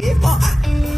people.